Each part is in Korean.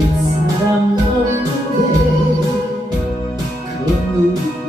사람 없는데 그 누구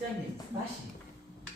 국장님 다시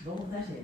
너무 다시